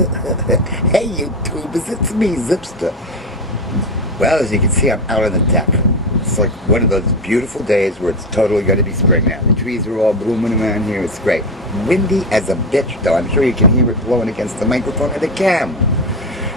hey YouTubers, it's me, Zipster. Well, as you can see, I'm out on the deck. It's like one of those beautiful days where it's totally going to be spring now. The trees are all blooming around here. It's great. Windy as a bitch, though. I'm sure you can hear it blowing against the microphone of the camera.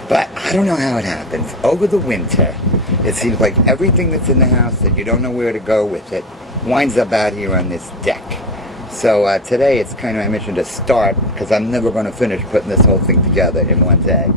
But I don't know how it happens. Over the winter, it seems like everything that's in the house that you don't know where to go with it winds up out here on this deck. So uh, today it's kind of my mission to start because I'm never going to finish putting this whole thing together in one day.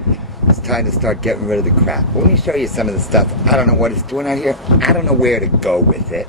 It's time to start getting rid of the crap. Let me show you some of the stuff. I don't know what it's doing out here. I don't know where to go with it.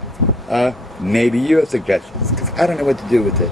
Uh, maybe you have suggestions because I don't know what to do with it.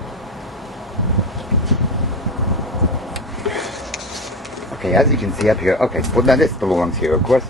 Okay, as you can see up here, okay, well now this belongs here, of course.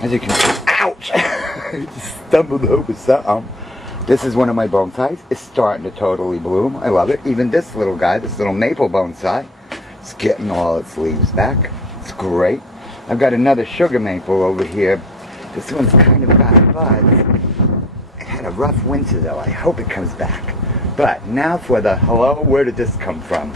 As you can see, ouch! Stumbled over something. This is one of my bonsais. It's starting to totally bloom. I love it. Even this little guy, this little maple bonsai, it's getting all its leaves back. It's great. I've got another sugar maple over here. This one's kind of got buds. It had a rough winter though. I hope it comes back. But now for the hello, where did this come from?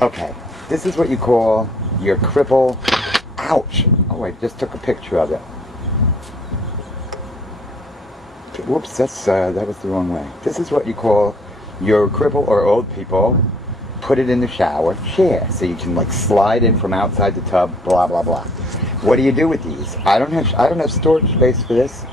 Okay, this is what you call your cripple. Ouch! Oh, I just took a picture of it. Whoops, that's uh, that was the wrong way. This is what you call your cripple or old people put it in the shower chair, so you can like slide in from outside the tub. Blah blah blah. What do you do with these? I don't have I don't have storage space for this,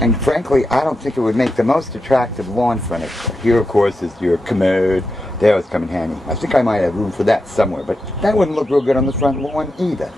and frankly, I don't think it would make the most attractive lawn furniture. Here, of course, is your commode. There was come in handy. I think I might have room for that somewhere, but that wouldn't look real good on the front lawn either.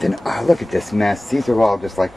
Then, oh, look at this mess. These are all just like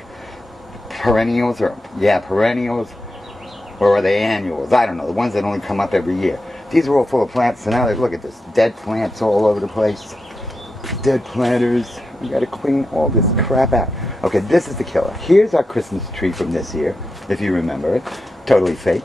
perennials, or yeah, perennials, or are they annuals? I don't know. The ones that only come up every year. These are all full of plants, so now they look at this. Dead plants all over the place. Dead planters. We gotta clean all this crap out. Okay, this is the killer. Here's our Christmas tree from this year, if you remember it. Totally fake.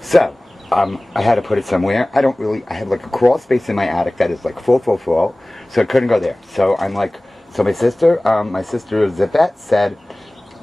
So, um, I had to put it somewhere. I don't really, I have like a crawl space in my attic that is like full, full, full. So I couldn't go there. So I'm like, so my sister, um, my sister Zipette said,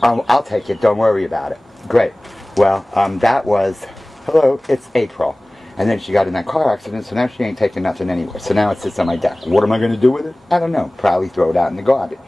um, I'll take it, don't worry about it. Great. Well, um, that was, hello, it's April. And then she got in that car accident, so now she ain't taking nothing anywhere. So now it sits on my deck. What am I going to do with it? I don't know. Probably throw it out in the garbage.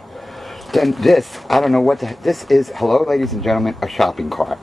Then this, I don't know what the, this is, hello ladies and gentlemen, a shopping cart.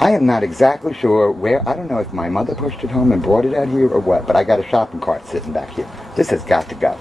I am not exactly sure where, I don't know if my mother pushed it home and brought it out here or what, but I got a shopping cart sitting back here. This has got to go.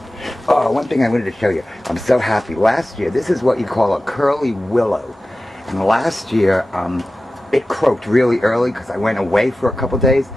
Oh, one thing I wanted to show you. I'm so happy. Last year, this is what you call a curly willow. And last year, um, it croaked really early because I went away for a couple days.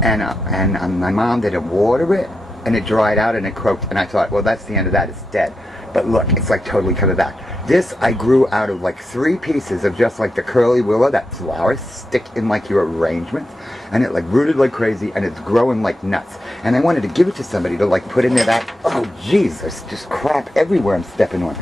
And, uh, and um, my mom didn't water it, and it dried out and it croaked. And I thought, well, that's the end of that. It's dead. But look, it's like totally coming back. This I grew out of like three pieces of just like the curly willow, that flowers stick in like your arrangements. And it like rooted like crazy and it's growing like nuts. And I wanted to give it to somebody to like put in their back. Oh jeez, there's just crap everywhere I'm stepping on.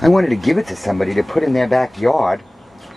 I wanted to give it to somebody to put in their backyard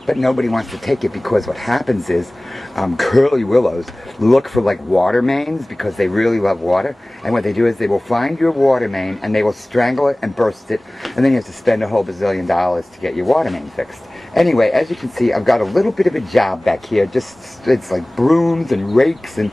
but nobody wants to take it because what happens is um, curly willows look for like water mains because they really love water. And what they do is they will find your water main and they will strangle it and burst it. And then you have to spend a whole bazillion dollars to get your water main fixed. Anyway as you can see I've got a little bit of a job back here. Just it's like brooms and rakes and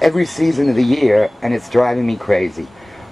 every season of the year and it's driving me crazy.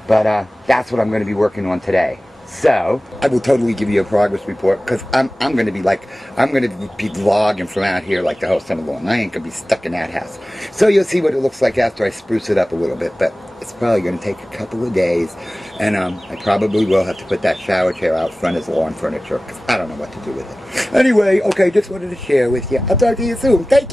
But uh, that's what I'm going to be working on today so, I will totally give you a progress report because I'm, I'm going to be like, I'm going to be vlogging from out here like the whole summer long. I ain't going to be stuck in that house. So you'll see what it looks like after I spruce it up a little bit, but it's probably going to take a couple of days. And um, I probably will have to put that shower chair out front as lawn furniture because I don't know what to do with it. Anyway, okay, just wanted to share with you. I'll talk to you soon. Thank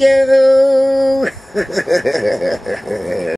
you!